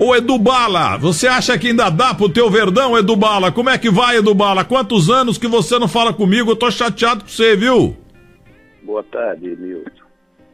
Ô Edu Bala, você acha que ainda dá pro teu verdão, Edu Bala? Como é que vai, Edu Bala? Quantos anos que você não fala comigo? Eu tô chateado com você, viu? Boa tarde, Milton.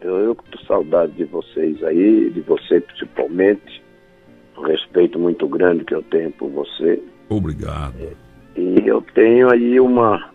Eu, eu tô saudade de vocês aí, de você principalmente. Um respeito muito grande que eu tenho por você. Obrigado. E eu tenho aí uma.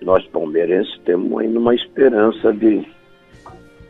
Nós palmeirenses temos ainda uma esperança de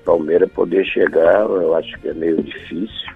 Palmeiras poder chegar, eu acho que é meio difícil.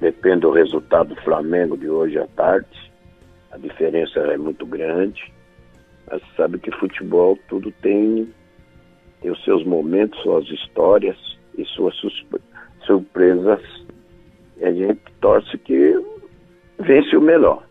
Depende do resultado do Flamengo de hoje à tarde. A diferença é muito grande. Mas sabe que futebol tudo tem, tem os seus momentos, suas histórias e suas surpresas. E a gente torce que vence o melhor.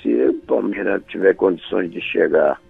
Se o Palmeiras tiver condições de chegar,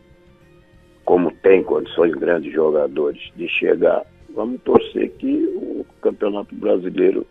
como tem condições grandes jogadores de chegar vamos torcer que o Campeonato Brasileiro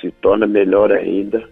se torne melhor ainda,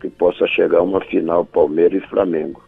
que possa chegar uma final Palmeiras e Flamengo.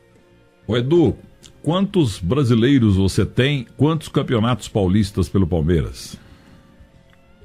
O Edu, quantos brasileiros você tem? Quantos campeonatos paulistas pelo Palmeiras?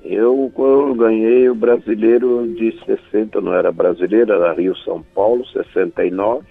Eu, eu ganhei o brasileiro de 60, não era brasileiro, era Rio São Paulo, 69.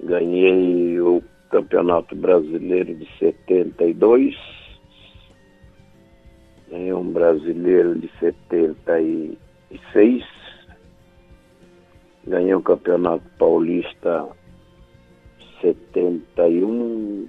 Ganhei o Campeonato Brasileiro de 72, ganhei um brasileiro de 76, ganhei o Campeonato Paulista 71,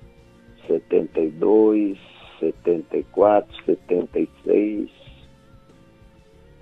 72, 74, 76.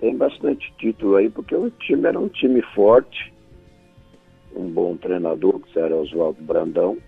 Tem bastante título aí, porque o time era um time forte, um bom treinador, que era Oswaldo Brandão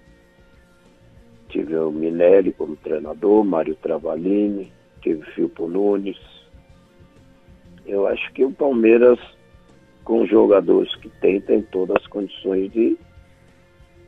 tive o Minelli como treinador, Mário Travalini, tive Filpo Nunes. Eu acho que o Palmeiras, com os jogadores que tem, tem todas as condições de,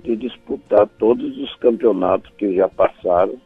de disputar todos os campeonatos que já passaram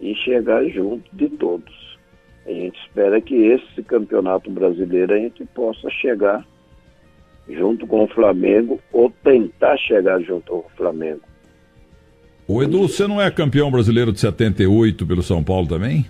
e chegar junto de todos. A gente espera que esse campeonato brasileiro a gente possa chegar junto com o Flamengo ou tentar chegar junto ao Flamengo. O Edu, você não é campeão brasileiro de 78 pelo São Paulo também?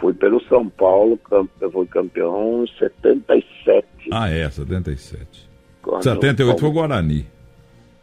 Fui pelo São Paulo, eu fui campeão em 77. Ah, é, 77. Quando 78 foi o Guarani.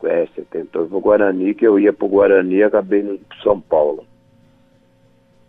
É, 78 foi o Guarani, que eu ia pro Guarani e acabei no São Paulo.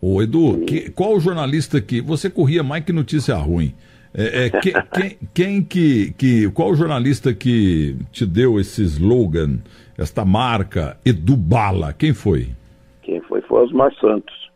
Ô Edu, que, qual jornalista que. Você corria mais que notícia ruim. É, é, que, quem, quem que, que. Qual jornalista que te deu esse slogan? Esta marca Edubala? Quem foi? Quem foi foi Osmar Santos.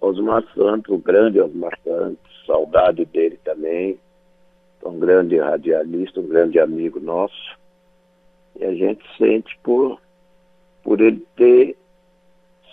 Osmar Santos, o grande Osmar Santos, saudade dele também. Um grande radialista, um grande amigo nosso. E a gente sente por, por ele ter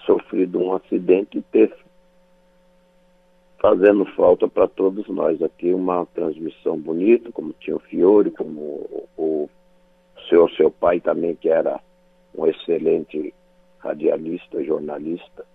sofrido um acidente e ter fazendo falta para todos nós aqui uma transmissão bonita, como tinha o Fiore, como o, o seu, seu pai também, que era um excelente radialista, jornalista.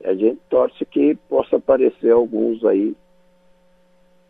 E a gente torce que possa aparecer alguns aí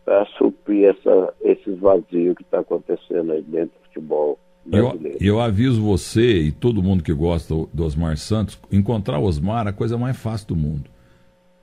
para suprir essa, esse vazio que está acontecendo aí dentro do futebol brasileiro. Eu, eu aviso você e todo mundo que gosta do Osmar Santos, encontrar o Osmar é a coisa mais fácil do mundo.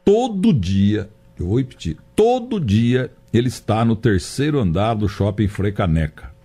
Todo dia, eu vou repetir, todo dia ele está no terceiro andar do shopping Caneca.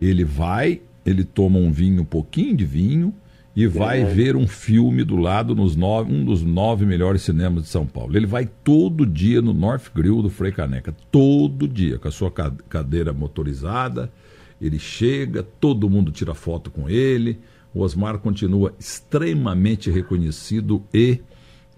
Ele vai, ele toma um vinho, um pouquinho de vinho, e vai é. ver um filme do lado nos nove, um dos nove melhores cinemas de São Paulo. Ele vai todo dia no North Grill do Frei Caneca, todo dia, com a sua cadeira motorizada. Ele chega, todo mundo tira foto com ele. O Osmar continua extremamente reconhecido e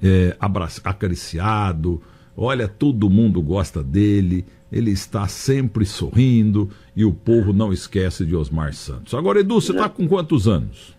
é, acariciado. Olha, todo mundo gosta dele ele está sempre sorrindo e o povo não esquece de Osmar Santos. Agora, Edu, você está com quantos anos?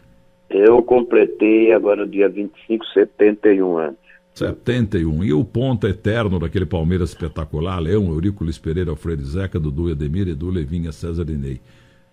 Eu completei agora dia 25, 71 anos. 71. E o ponto eterno daquele Palmeiras espetacular, Leão, Eurícolis Pereira, Alfredo Zeca, Dudu Edemir, Edu Levinha, César Inei.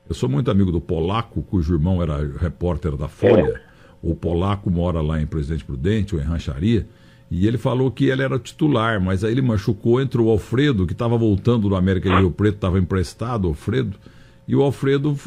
Eu sou muito amigo do Polaco, cujo irmão era repórter da Folha. É. O Polaco mora lá em Presidente Prudente ou em Rancharia. E ele falou que ele era titular, mas aí ele machucou, entrou o Alfredo, que estava voltando do América de Rio Preto, estava emprestado, o Alfredo, e o Alfredo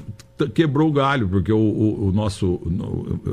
quebrou o galho, porque o, o, o nosso.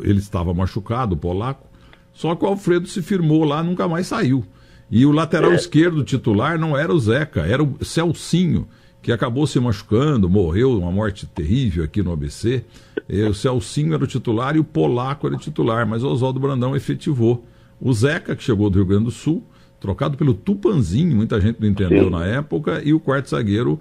ele estava machucado, o polaco, só que o Alfredo se firmou lá, nunca mais saiu. E o lateral é. esquerdo titular não era o Zeca, era o Celcinho, que acabou se machucando, morreu, uma morte terrível aqui no ABC. E o Celcinho era o titular e o Polaco era o titular, mas o Oswaldo Brandão efetivou. O Zeca, que chegou do Rio Grande do Sul, trocado pelo Tupanzinho, muita gente não entendeu Sim. na época, e o quarto zagueiro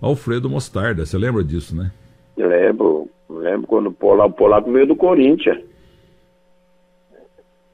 Alfredo Mostarda. Você lembra disso, né? Eu lembro, lembro quando o Polaco, o Polaco veio do Corinthians.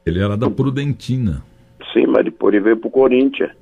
Ele era da Prudentina. Sim, mas depois ele veio pro Corinthians.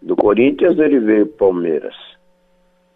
Do Corinthians ele veio pro Palmeiras.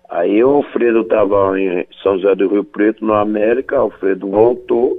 Aí o Alfredo estava em São José do Rio Preto, no América, o Alfredo voltou.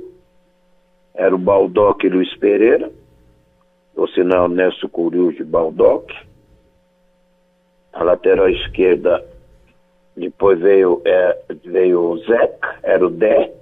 Era o Baldock Luiz Pereira o sinal Nelson Curius de Baldock. A lateral esquerda, depois veio, é, veio o Zeca, era o Dé.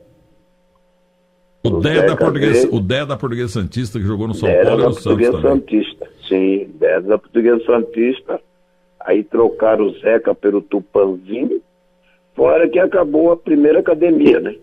O, o Dé da Portuguesa, o Dé da Portuguesa Santista que jogou no São Paulo e no Santos também. Santista, sim, Dé da Portuguesa Santista. Aí trocaram o Zeca pelo Tupanzinho, fora que acabou a primeira academia, né?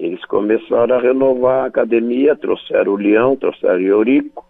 Eles começaram a renovar a academia, trouxeram o Leão, trouxeram o Eurico,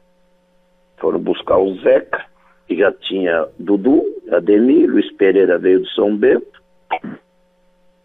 foram buscar o Zeca, que já tinha Dudu, Ademir, Luiz Pereira veio de São Bento,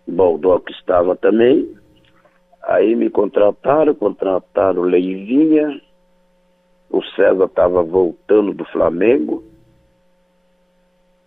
Baldock estava também. Aí me contrataram, contrataram o Leivinha, o César estava voltando do Flamengo,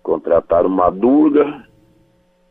contrataram Madurga,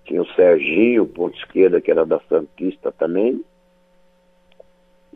tinha o Serginho, ponto esquerda, que era da Santista também.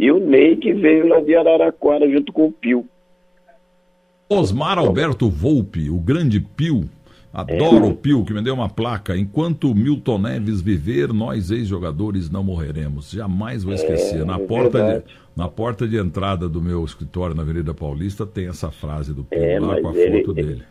E o Ney que veio lá de Araraquara junto com o Pio. Osmar Alberto Volpe, o grande Pio. Adoro é. o Pio, que me deu uma placa. Enquanto Milton Neves viver, nós ex-jogadores não morreremos. Jamais vou esquecer. É, na, é porta de, na porta de entrada do meu escritório na Avenida Paulista tem essa frase do Pio é, lá com a ele, foto dele.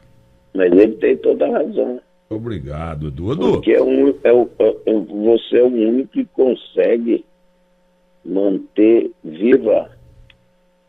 Mas ele tem toda a razão. Obrigado, Edu. Edu. Porque é um, é, você é o único que consegue manter viva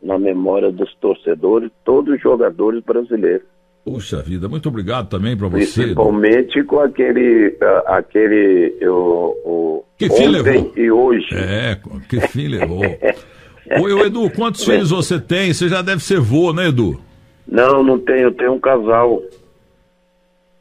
na memória dos torcedores todos os jogadores brasileiros. Puxa vida, muito obrigado também para você. Principalmente com aquele, aquele o, o que fim levou? e hoje. É, que fim levou. Oi, Edu, quantos filhos você tem? Você já deve ser vô, né, Edu? Não, não tenho, eu tenho um casal.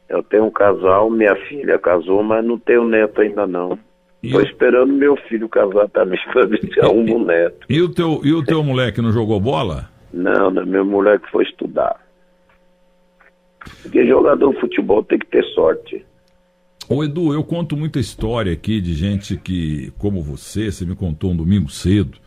Eu tenho um casal, minha filha casou, mas não tenho neto ainda não. Estou esperando meu filho casar também para ver se um neto. E o, teu, e o teu moleque não jogou bola? Não, não, meu moleque foi estudar. Porque jogador de futebol tem que ter sorte. Ô Edu, eu conto muita história aqui de gente que, como você, você me contou um domingo cedo,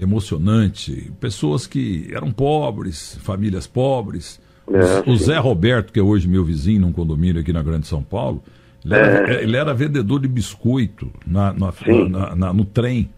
emocionante, pessoas que eram pobres, famílias pobres. É, o Zé Roberto, que é hoje meu vizinho num condomínio aqui na Grande São Paulo, ele era, é. ele era vendedor de biscoito na, na, na, na no trem.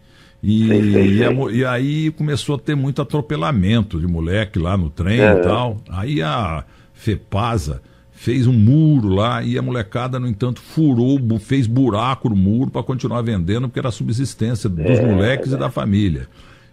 E, sim, sim. E, e, aí começou a ter muito atropelamento de moleque lá no trem é. e tal. Aí a Fepasa fez um muro lá e a molecada, no entanto, furou, fez buraco no muro para continuar vendendo, porque era a subsistência dos é, moleques e da família.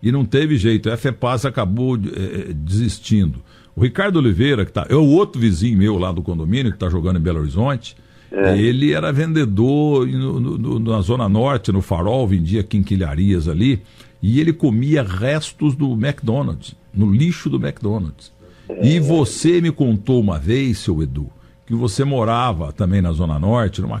E não teve jeito. A Fepasa acabou é, desistindo. O Ricardo Oliveira, que tá, é o outro vizinho meu lá do condomínio, que está jogando em Belo Horizonte, é. Ele era vendedor no, no, na Zona Norte, no Farol, vendia quinquilharias ali, e ele comia restos do McDonald's, no lixo do McDonald's. É. E você me contou uma vez, seu Edu, que você morava também na Zona Norte, numa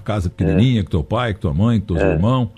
casa pequenininha, é. com teu pai, com tua mãe, com teus é. irmãos,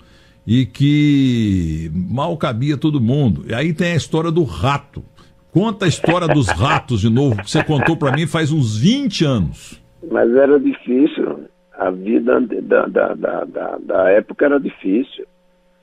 e que mal cabia todo mundo. E aí tem a história do rato. Conta a história dos ratos de novo, que você contou para mim faz uns 20 anos. Mas era difícil a vida da, da, da, da, época era difícil.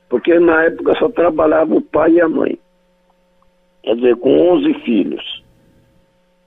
Porque na época só trabalhava o pai e a mãe. Quer dizer, com 11 filhos.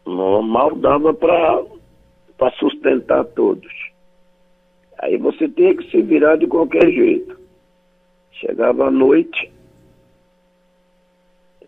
Mal dava para sustentar todos. Aí você tinha que se virar de qualquer jeito. Chegava à noite,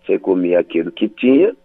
você comia aquilo que tinha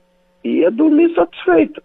e ia dormir satisfeito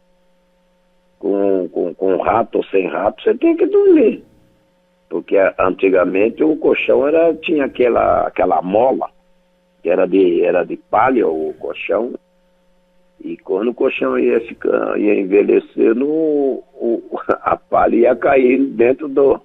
com, com, com rato ou sem rato, você tem que dormir. Porque antigamente o colchão era, tinha aquela, aquela mola, que era de, era de palha o colchão. E quando o colchão ia, ficar, ia envelhecendo, o, a palha ia cair dentro do,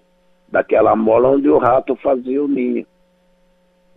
daquela mola onde o rato fazia o ninho.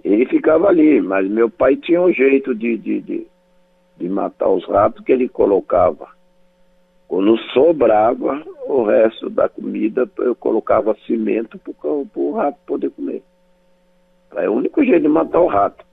Ele ficava ali, mas meu pai tinha um jeito de, de, de, de matar os ratos que ele colocava Quando sobrava o resto da comida, eu colocava cimento para o rato poder comer. É o único jeito de matar o rato.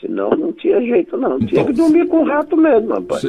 Senão não tinha jeito, não. Então, tinha que dormir com o rato mesmo, rapaz.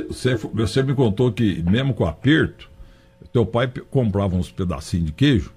Você me contou que, mesmo com aperto, teu pai comprava uns pedacinhos de queijo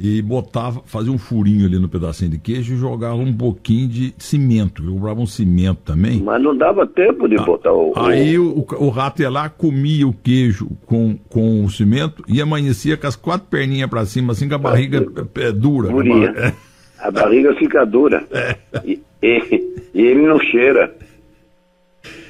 e botava, fazia um furinho ali no pedacinho de queijo e jogava um pouquinho de cimento. Comprava um cimento também. Mas não dava tempo de ah, botar o. Aí o, o, rato ia lá, comia o queijo com, com o cimento e amanhecia com as quatro perninhas para cima, assim, com a barriga é, é dura. É. A barriga fica dura. É. E, e, e ele não cheira.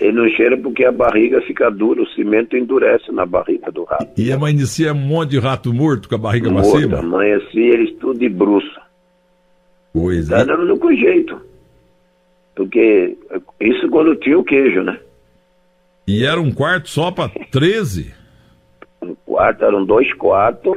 Ele não cheira porque a barriga fica dura, o cimento endurece na barriga do rato. E amanhecia um monte de rato morto com a barriga morto, pra cima? Amanhecia eles tudo de bruxa. Pois tá é. dando com jeito. Porque isso quando tinha o queijo, né? E era um quarto só para 13? Um quarto, eram dois quartos.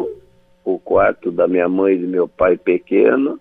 O quarto da minha mãe e do meu pai pequeno.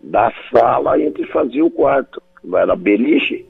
Da sala a gente fazia o quarto. Era beliche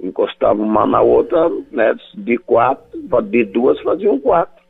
encostava uma na outra, né, de quatro, de duas faziam quatro.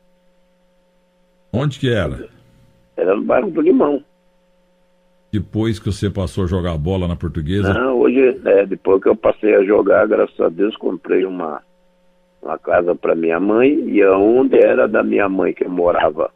Onde que era? Era no bairro do Limão. Depois que você passou a jogar bola na portuguesa? Não, hoje, é, depois que eu passei a jogar, graças a Deus, comprei uma, uma casa para minha mãe, e aonde era da minha mãe que eu morava,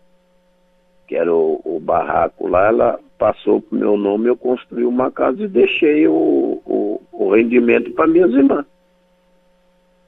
que era o, o barraco lá, ela passou pro meu nome, eu construí uma casa e deixei o, o, o rendimento para minhas irmãs.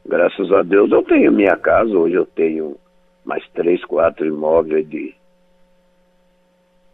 Graças a Deus eu tenho minha casa, hoje eu tenho mais três, quatro imóveis de.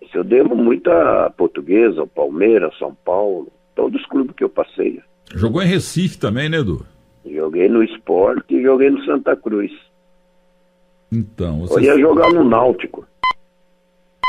Isso eu devo muito a Portuguesa, ao Palmeiras, São Paulo, todos os clubes que eu passei. Jogou em Recife também, né, Edu? Joguei no esporte e joguei no Santa Cruz. Então, você... Eu ia jogar no Náutico.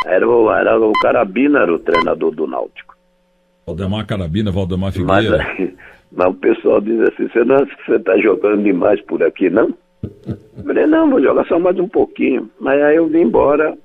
Era o, era o Carabina, era o treinador do Náutico. Valdemar Carabina, Valdemar Figueira. Mas, mas o pessoal diz assim, você não você está jogando demais por aqui, não? Eu falei, não, vou jogar só mais um pouquinho. Mas aí eu vim embora,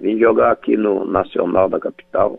vim jogar aqui no Nacional da capital,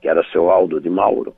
que era seu Aldo de Mauro.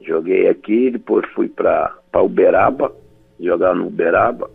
Joguei aqui, depois fui para Uberaba, jogar no Uberaba.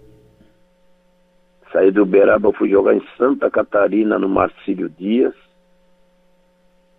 Saí do Uberaba, fui jogar em Santa Catarina, no Marcílio Dias.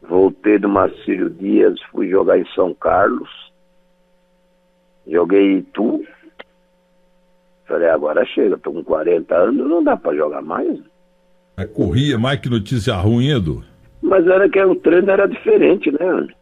Voltei do Marcílio Dias, fui jogar em São Carlos. Joguei em Itu. Falei, agora chega, estou com 40 anos, não dá para jogar mais. Mas corria mais que notícia ruim, Edu? Mas era que o treino era diferente, né, Ana?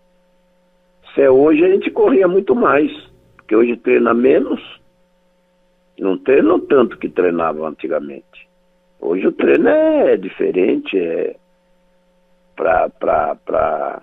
Se é hoje, a gente corria muito mais. Porque hoje treina menos. Não treina tanto que treinava antigamente. Hoje o treino é diferente, é para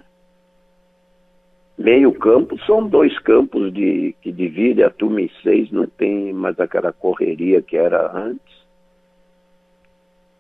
meio campo, são dois campos de, que dividem a turma em seis, não tem mais aquela correria que era antes.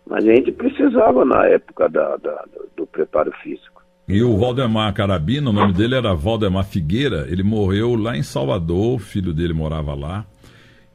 Mas a gente precisava na época da, da, do preparo físico. E o Valdemar Carabina, o nome dele era Valdemar Figueira, ele morreu lá em Salvador, o filho dele morava lá.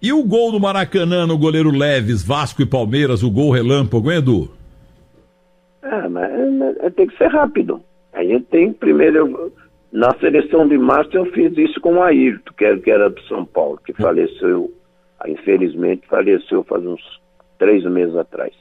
E o gol do Maracanã no goleiro Leves, Vasco e Palmeiras, o gol relâmpago, hein, Edu? É, mas tem que ser rápido. A gente tem primeiro. Na seleção de março eu fiz isso com o Ayrton, que era do São Paulo, que faleceu, infelizmente faleceu faz uns três meses atrás.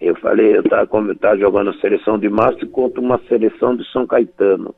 Eu falei, eu estava jogando a seleção de março contra uma seleção de São Caetano.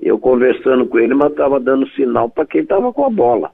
Eu conversando com ele, mas estava dando sinal para quem estava com a bola.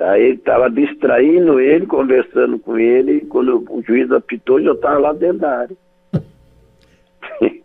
Aí estava distraindo ele, conversando com ele, e quando o juiz apitou, já estava lá dentro da área.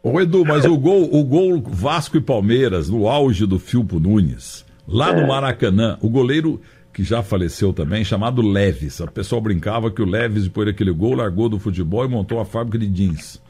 Ô Edu, mas o gol, o gol Vasco e Palmeiras, no auge do Filpo Nunes, lá é. no Maracanã, o goleiro que já faleceu também, chamado Leves. O pessoal brincava que o Leves, depois daquele gol, largou do futebol e montou a fábrica de jeans.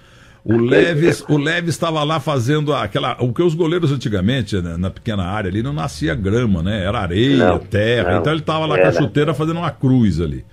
O Leves, o Leves estava lá fazendo aquela. O que os goleiros antigamente, né, na pequena área ali, não nascia grama, né? Era areia, não, era. Então ele estava lá Era. com a chuteira fazendo uma cruz ali.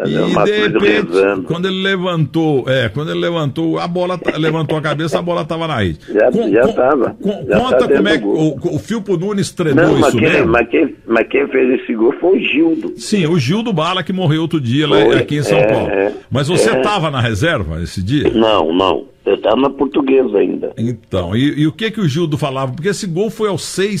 E de repente, quando ele levantou, é, quando ele levantou, a bola levantou a cabeça, a bola estava na rede. Já, com, já estava. Conta tá como é que o, o Filpo Nunes treinou Não, isso quem, mesmo. Mas quem, mas quem fez esse gol foi o Gildo. Sim, o Gildo Bala que morreu outro dia lá, aqui em São é, Paulo. É, mas você estava é. na reserva esse dia? Não, não. Eu estava na portuguesa ainda. Então, e, e, o que que o Gildo falava? Porque esse gol foi aos 6,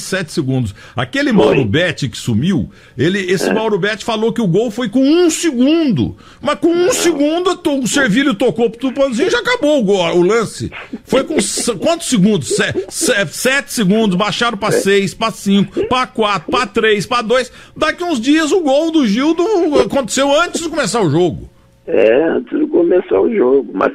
7 segundos. Aquele foi. Mauro Betti que sumiu, ele, esse é. Mauro Betti falou que o gol foi com um segundo. Mas com um é. segundo o Servilho tocou pro Tupanzinho e já acabou o, gol, o lance. Foi com quantos segundos? Sete, sete segundos, baixaram para seis, para cinco, para quatro, para três, para dois. Daqui uns dias o gol do Gildo aconteceu antes de começar o jogo. É, antes de começar o jogo, mas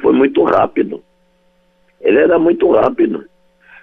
foi muito rápido. Ele era muito rápido.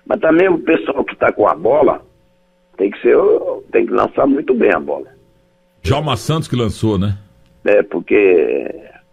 Mas também o pessoal que está com a bola tem que ser, tem que lançar muito bem a bola. Jalma Santos que lançou, né? É, porque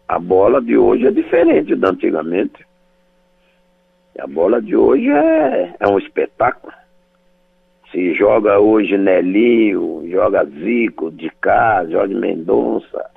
a bola de hoje é diferente da antigamente. A bola de hoje é, é um espetáculo. Se joga hoje Nelinho, joga Zico, de cá, Jorge Mendonça,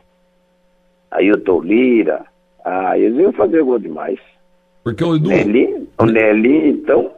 Ailton Lira, ah, eles iam fazer gol demais. Porque o Edu... Nelly, o Nelly, então.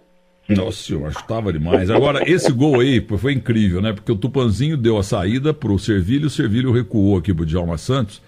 Nossa, eu achava demais. Agora, esse gol aí foi incrível, né? Porque o Tupanzinho deu a saída pro Servilho, o Servilho recuou aqui pro Djalma Santos.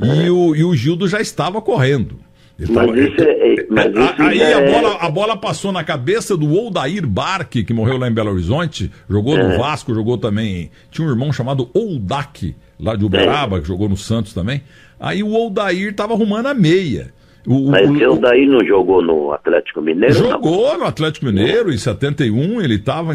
E, o, e o Gildo já estava correndo. Mas isso é, é mas isso aí é... a, bola, a bola passou na cabeça do Oldair Barque, que morreu lá em Belo Horizonte, jogou no é. Vasco, jogou também. Tinha um irmão chamado Oldak, lá de Uberaba, que jogou no Santos também. Aí o Oldair estava arrumando a meia. O, Mas o, o daí não jogou no Atlético Mineiro? Jogou não? no Atlético Mineiro, em 71, ele estava,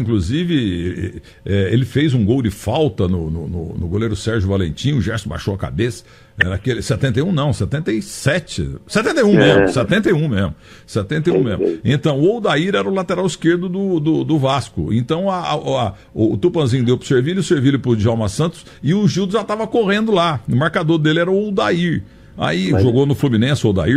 inclusive, é, ele fez um gol de falta no, no, no, goleiro Sérgio Valentim, o Gerson baixou a cabeça. Era aquele. 71 não, 77. 71 é. mesmo, 71 mesmo. 71 é. mesmo. Então, o Odair era o lateral esquerdo do, do, do Vasco. Então, a, a, a, o Tupanzinho deu pro Servilho, o Servilho pro Djalma Santos e o Gildo já estava correndo lá. O marcador dele era o Odair. Aí mas... jogou no Fluminense, o Odair,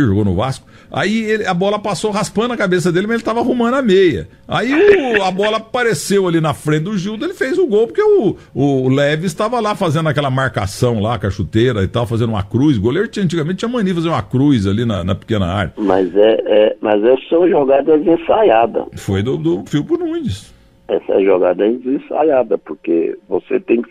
jogou no Vasco. Aí ele, a bola passou raspando a cabeça dele, mas ele estava arrumando a meia. Aí o, a bola apareceu ali na frente do Gildo, ele fez o gol, porque o, o Leves estava lá fazendo aquela marcação lá com a chuteira e tal, fazendo uma cruz. O goleiro tinha, antigamente tinha mania de fazer uma cruz ali na, na pequena área. Mas é, é, mas é são jogadas ensaiadas. Foi do, do Filpo Nunes essa jogada é ensaiada, porque você tem que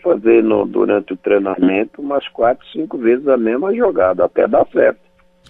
fazer no, durante o treinamento umas quatro, cinco vezes a mesma jogada, até dar certo.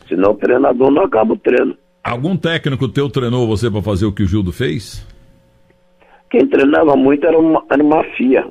Senão o treinador não acaba o treino. Algum técnico teu treinou você para fazer o que o Gildo fez? Quem treinava muito era uma, era uma FIA.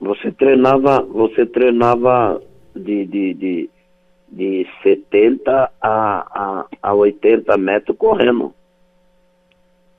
Você treinava, você treinava de, de, de, de 70 a, a, a 80 metros correndo.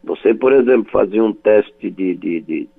Você, por exemplo, fazia um teste de, de, de,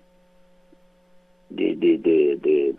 de, de, de, de,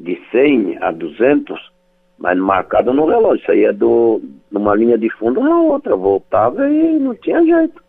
de 100 a 200, mas marcado no relógio. Isso aí é do, numa linha de fundo na outra. Voltava e não tinha jeito.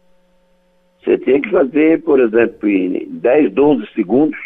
Você tinha que fazer, por exemplo, em 10, 12 segundos.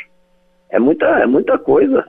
É muita, é muita coisa.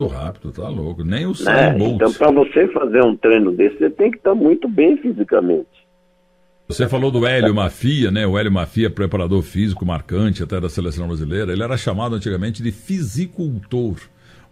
Muito rápido, tá louco. Nem o 100 é, Então, para você fazer um treino desse, você tem que estar muito bem fisicamente. Você falou do Hélio Mafia, né? O Hélio Mafia, preparador físico marcante até da seleção brasileira. Ele era chamado antigamente de fisicultor.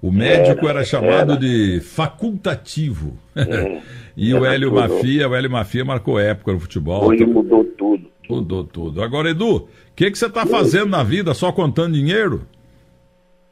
O médico era, era chamado era. de facultativo. É, e o Hélio tudo. Mafia, o Hélio Mafia marcou época no futebol. Hoje mudou tudo. Mudou tudo. Agora, Edu, o que, que você está fazendo na vida? Só contando dinheiro?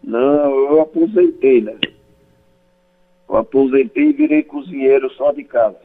Não, eu aposentei, né? Eu aposentei e virei cozinheiro só de casa.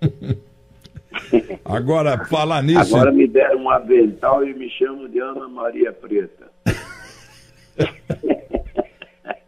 Agora, falar nisso. Agora me deram um avental e me chamam de Ana Maria Preta.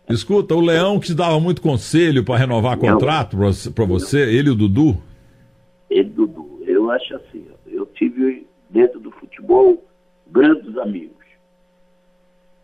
Escuta, o Leão que te dava muito conselho para renovar contrato para você, ele e o Dudu? Ele Dudu. Eu acho assim, eu tive dentro do futebol grandes amigos.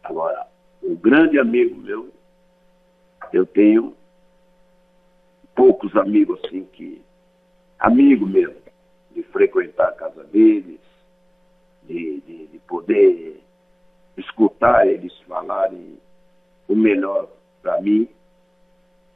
Agora, um grande amigo meu, eu tenho poucos amigos assim que. Amigo mesmo de frequentar a casa deles, de, de, de poder escutar eles falarem o melhor para mim,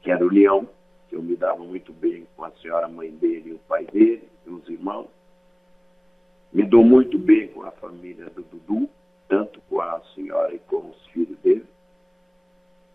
que era o Leão, que eu me dava muito bem com a senhora mãe dele e o pai dele, e os irmãos. Me dou muito bem com a família do Dudu, tanto com a senhora e com os filhos dele.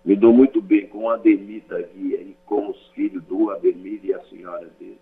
Me dou muito bem com a Ademir da Guia e com os filhos do Ademir e a senhora dele.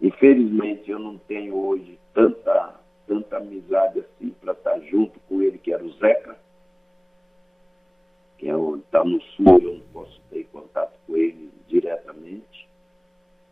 Infelizmente eu não tenho hoje tanta, tanta amizade assim para estar junto com ele, que era o Zeca, que está é no sul, eu não posso ter contato com ele diretamente.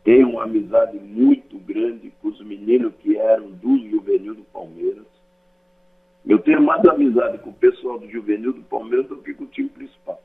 Tenho uma amizade muito grande com os meninos que eram do juvenil do Palmeiras. Eu tenho mais amizade com o pessoal do juvenil do Palmeiras do que com o time principal.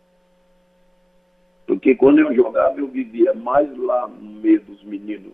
Porque quando eu jogava, eu vivia mais lá no meio dos meninos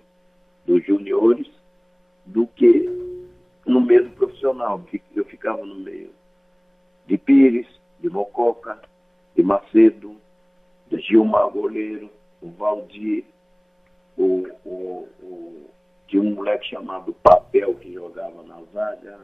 dos juniores do que no meio profissional. Eu ficava no meio de Pires, de Mococa, de Macedo, de Gilmar Goleiro, o Valdir, o, o, o, tinha um moleque chamado Papel que jogava na zaga.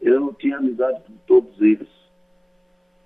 Eu tinha amizade com todos eles.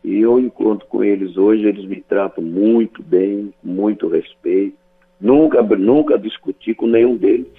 E eu encontro com eles hoje, eles me tratam muito bem, com muito respeito. Nunca, nunca discuti com nenhum deles.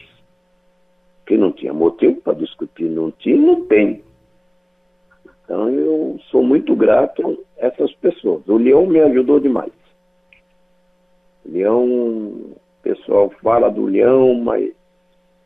Que não tinha motivo para discutir, não tinha, não tem. Então eu sou muito grato a essas pessoas. O Leão me ajudou demais. O Leão, o pessoal fala do Leão, mas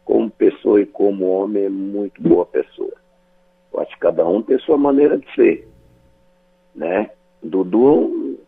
como pessoa e como homem é muito boa pessoa. Eu acho que cada um tem sua maneira de ser. Né? Dudu,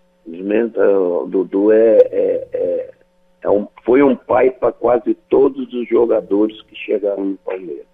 Dudu é, é, é, é um, foi um pai para quase todos os jogadores que chegaram no Palmeiras.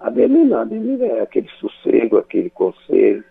A dele não, a é aquele sossego, aquele conselho.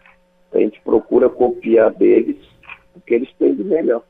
A gente procura copiar deles o que eles têm de melhor.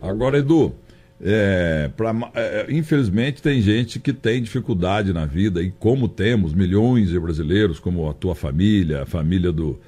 Agora, Edu, é, pra, é, infelizmente tem gente que tem dificuldade na vida, e como temos milhões de brasileiros, como a tua família, a família do,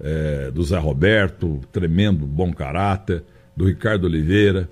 é, do Zé Roberto, tremendo bom caráter, do Ricardo Oliveira.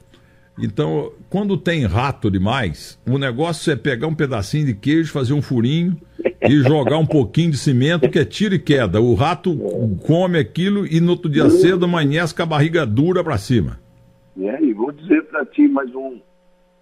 Então, quando tem rato demais, o negócio é pegar um pedacinho de queijo, fazer um furinho e jogar um pouquinho de cimento, que é tiro e queda. O rato come aquilo e no outro dia cedo amanhece com a barriga dura para cima. É, e vou dizer para ti mais um.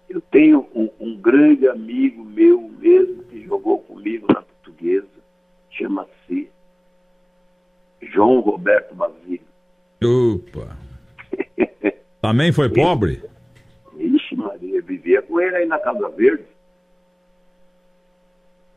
Eu tenho um, um, grande amigo meu mesmo que jogou comigo na portuguesa, chama-se João Roberto Basílio. Opa! Também foi pobre? Ixi, Maria, vivia com ele aí na Casa Verde.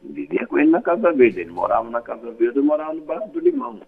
Vivia com ele na Casa Verde. Ele morava na Casa Verde, eu morava no bairro do Limão.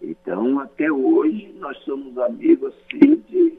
Então, até hoje, nós somos amigos assim de,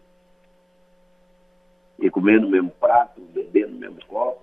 de comer no mesmo prato, beber no mesmo copo.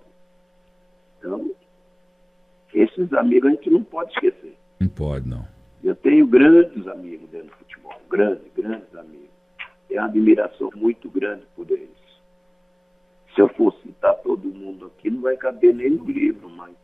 Então, esses amigos a gente não pode esquecer. Não pode, não. Eu tenho grandes amigos dentro do futebol, grandes, grandes amigos. Tenho uma admiração muito grande por eles. Se eu for citar todo mundo aqui, não vai caber nem no livro, mas.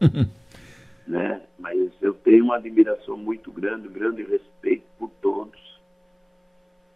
né? Mas eu tenho uma admiração muito grande, um grande respeito por todos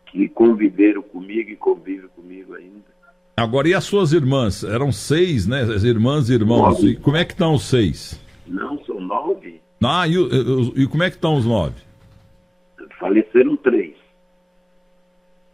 que conviveram comigo e convivem comigo ainda. Agora, e as suas irmãs? Eram seis, né? As irmãs e irmãos. Nove. E como é que estão os seis? Não, são nove. Ah, e, e, e como é que estão os nove? Faleceram três.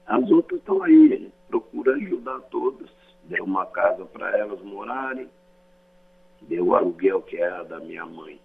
As outras estão aí, procura ajudar todas. Deu uma casa para elas morarem, deu o aluguel que era da minha mãe,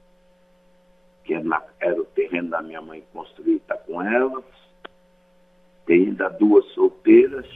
que era, na, era o terreno da minha mãe construído, está com elas. Tem ainda duas solteiras.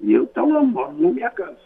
E eu estou lá, moro na minha casa.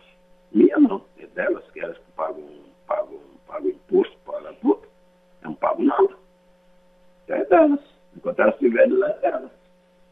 Minha não, é delas, que elas que pagam, pagam, pagam imposto, pagam tudo. Eu não pago nada. É delas. Enquanto elas estiverem lá, é delas.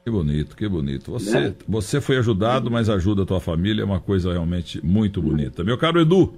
Que bonito, que bonito. Você, né? você foi ajudado, mas ajuda a tua família, é uma coisa realmente muito bonita. Meu caro Edu,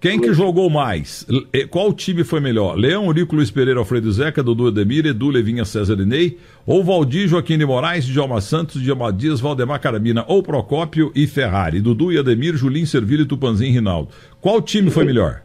quem que jogou mais? Qual time foi melhor? Leão, Rico, Luiz Pereira, Alfredo Zeca, Dudu Edemir, Edu, Levinha, César Inei? Ou Valdir, Joaquim de Moraes, Djalma Santos, Djalma Dias, Valdemar Carabina, ou Procópio e Ferrari? Dudu e Ademir, Julinho, Servilho, Tupanzinho e Rinaldo. Qual time foi melhor?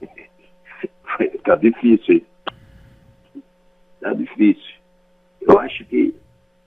Tá difícil, hein? Tá difícil. Eu acho que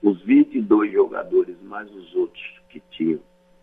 os 22 jogadores, mais os outros que tinham,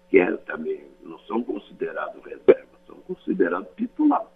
que eram também, não são considerados reserva, são considerados titulares.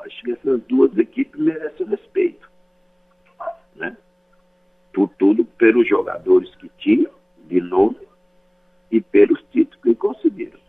Acho que essas duas equipes merecem respeito. Né? Por tudo, pelos jogadores que tinham, de nome, e pelos títulos que conseguiram.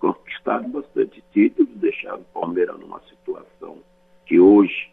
Conquistaram bastante títulos, deixaram o Palmeiras numa situação que hoje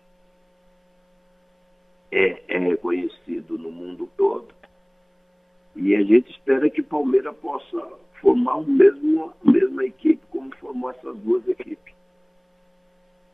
é, é reconhecido no mundo todo e a gente espera que o Palmeiras possa formar o mesmo, a mesma equipe como formou essas duas equipes.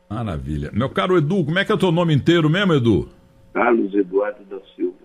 Maravilha. Meu caro Edu, como é que é o teu nome inteiro mesmo, Edu? Carlos Eduardo da Silva.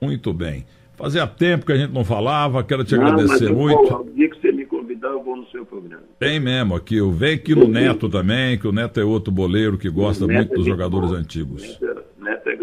Muito bem. Fazia tempo que a gente não falava, quero te não, agradecer muito. o dia que você me convidar eu vou no seu programa. Tem mesmo aqui. Eu venho aqui no Neto também, que o Neto é outro boleiro que gosta muito é dos muito jogadores bom. antigos. Neto Neto é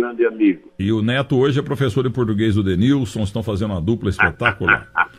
grande amigo. E o Neto hoje é professor de português do Denilson, estão fazendo uma dupla espetacular.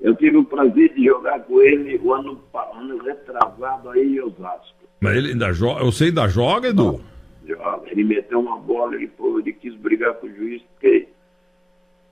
Eu tive o prazer de jogar com ele o ano, ano retrasado aí em Osasco. Mas ele ainda joga. Eu sei ainda joga, Edu? Joga. Ele meteu uma bola, ele, pô, ele quis brigar com o juiz, porque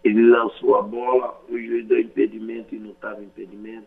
ele lançou a bola, o juiz deu impedimento e não estava impedimento.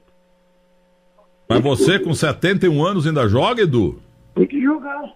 Mas você com 71 anos ainda joga, Edu? Tem que jogar.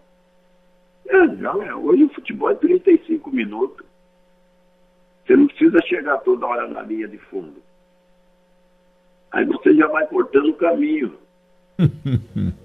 É, joga. Hoje o futebol é 35 minutos. Você não precisa chegar toda hora na linha de fundo. Aí você já vai cortando o caminho.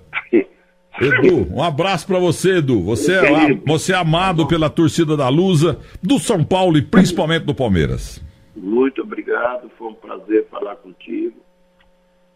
Edu, um abraço pra você, Edu. Você é, você é amado pela torcida da Lusa, do São Paulo e principalmente do Palmeiras. Muito obrigado, foi um prazer falar contigo.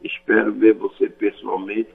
Espero ver você pessoalmente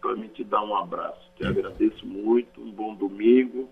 para mim te dar um abraço. Te agradeço muito, um bom domingo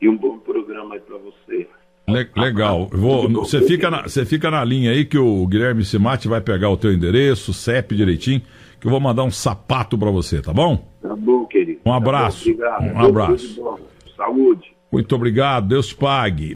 e um bom programa aí para você. Le- legal. Vou, você, fica na, você fica na linha aí que o Guilherme Simati vai pegar o teu endereço, CEP direitinho, que eu vou mandar um sapato pra você, tá bom? Tá bom, querido. Um Tá bom, abraço. obrigado. Um abraço. Saúde. Muito obrigado, Deus te pague.